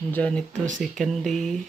Diyan ito si Candy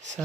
sa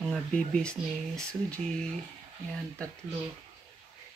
mga babies ni Suji. Yan, tatlo.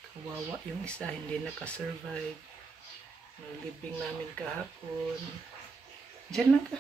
Kawawa yung isa, hindi nakasurvive. Nalibing namin kahapon. Diyan lang ka.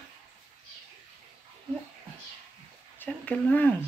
Diyan ka lang.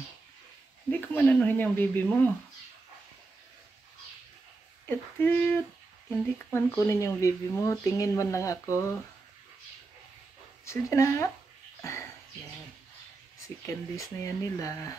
Hindi ko mananuhin yung baby mo. Etit. Hindi ko man kunin yung baby mo. Tingin man lang ako. Dyan na. Yan. Si Candice na yan nila.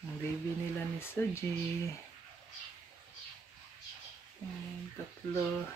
Ang baby nila ni Suji. Yan, tatlo.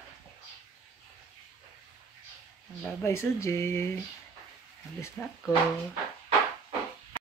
Bye-bye, Suji. Alis na ako.